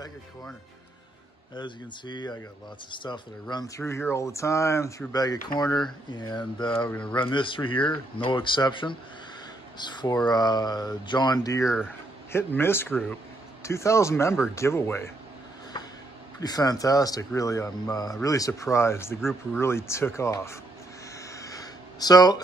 Bagot Corner. As you can see, I got lots of stuff that I run through here all the time through Bagot Corner, and uh, we're gonna run this through here, no exception. It's for uh, John Deere Hit and Miss Group 2,000 member giveaway. Pretty fantastic, really. I'm uh, really surprised. The group really took off. So,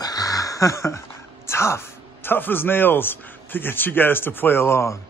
tough, tough as nails to get you guys to play along.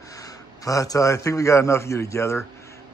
But uh, I think we got enough of you together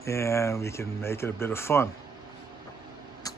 and we can make it a bit of fun.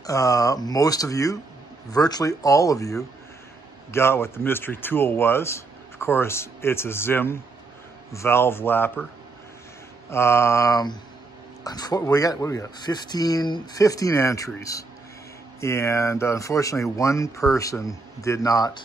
Uh, most of you, virtually all of you, got what the mystery tool was. Of course, it's a Zim valve lapper. Um, we got, what we got, 15, 15 entries. And uh, unfortunately, one person did not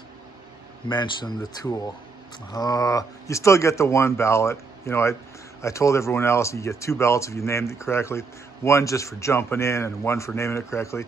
mention the tool. Uh, you still get the one ballot. You know, I, I told everyone else you get two ballots if you named it correctly. One just for jumping in and one for naming it correctly.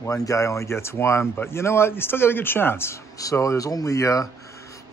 One guy only gets one, but you know what? You still got a good chance. So there's only, uh, you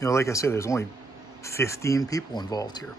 know, like I said, there's only 15 people involved here.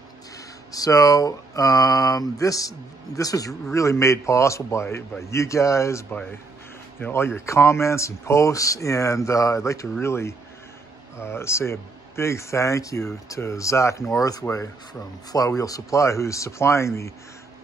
So um, this this was really made possible by by you guys, by you know all your comments and posts, and uh, I'd like to really uh, say a big thank you to Zach Northway from Flywheel Supply, who's supplying the,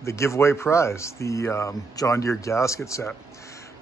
the giveaway prize, the um, John Deere gasket set.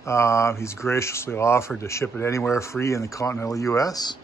Uh, he's graciously offered to ship it anywhere free in the continental U.S.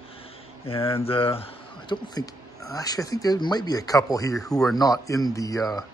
And uh, I don't think, actually, I think there might be a couple here who are not in the uh,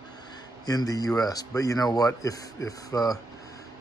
in the U.S. But you know what? If if uh,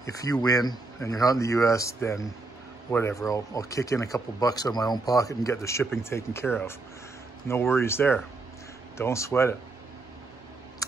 if you win and you're not in the U.S., then whatever, I'll, I'll kick in a couple bucks out of my own pocket and get the shipping taken care of. No worries there. Don't sweat it.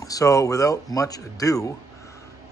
So without much ado,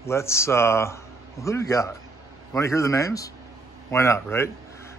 let's, uh, who do we got? You want to hear the names? Why not, right?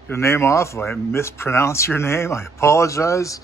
Get a name off. If I mispronounce your name, I apologize.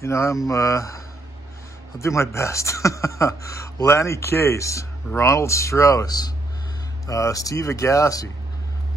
You know, I'm, uh, I'll do my best. Lanny Case, Ronald Strauss, uh, Steve Agassi,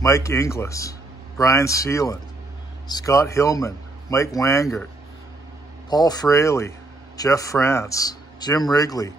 Mike Inglis, Brian Seeland, Scott Hillman, Mike Wangert, Paul Fraley, Jeff France, Jim Wrigley,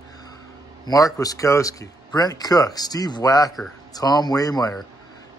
Mark Wiskowski, Brent Cook, Steve Wacker, Tom Waymeyer,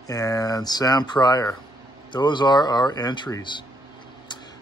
and Sam Pryor. Those are our entries.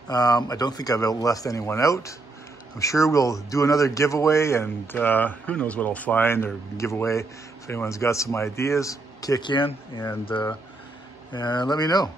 Um, I don't think I've left anyone out. I'm sure we'll do another giveaway and uh, who knows what I'll find or give away. If anyone's got some ideas, kick in and uh, and let me know.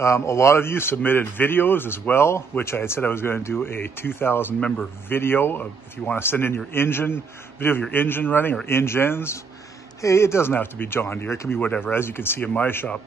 Um, a lot of you submitted videos as well, which I had said I was going to do a 2,000 member video of if you want to send in your engine, video of your engine running or engines. Hey, it doesn't have to be John Deere. It can be whatever, as you can see in my shop.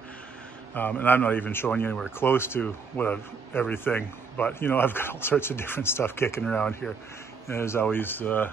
Um, and I'm not even showing you anywhere close to what I've, everything. But, you know, I've got all sorts of different stuff kicking around here. And there's always, uh,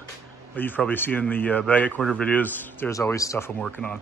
you've probably seen in the uh, Bagot Corner videos, there's always stuff I'm working on.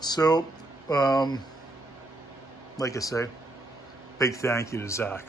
So um, like I say, big thank you to Zach.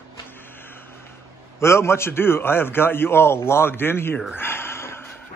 Without much ado, I have got you all logged in here.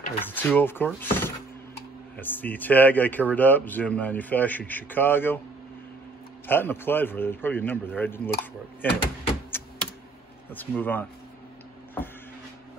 There's the tool, of course. That's the tag I covered up, Zim Manufacturing Chicago. Patent applied for. There's probably a number there. I didn't look for it. Anyway, let's move on.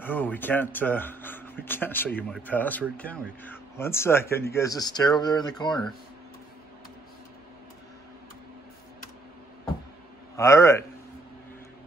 Oh, we can't, uh, we can't show you my password, can we? One second. You guys just stare over there in the corner. All right,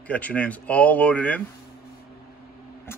got your names all loaded in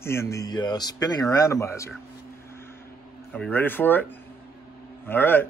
in the uh, spinning randomizer. Are we ready for it? All right.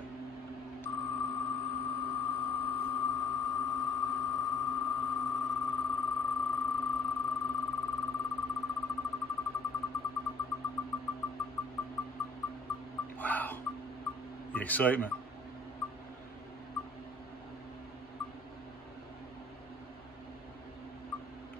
Wow, excitement.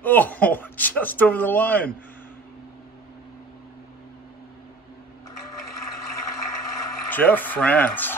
Oh, just over the line. Jeff France.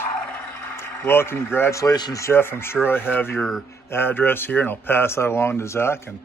Well, congratulations, Jeff. I'm sure I have your address here and I'll pass that along to Zach and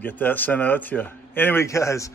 get that sent out to you. Anyway, guys,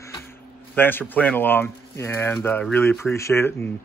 thanks for playing along and I really appreciate it and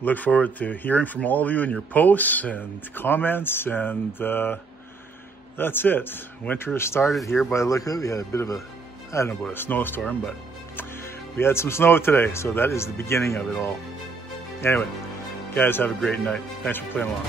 look forward to hearing from all of you in your posts and comments and uh, that's it. Winter has started here by the look of it. We had a bit of a, I don't know about a snowstorm, but we had some snow today. So that is the beginning of it all. Anyway, guys, have a great night. Thanks for playing along.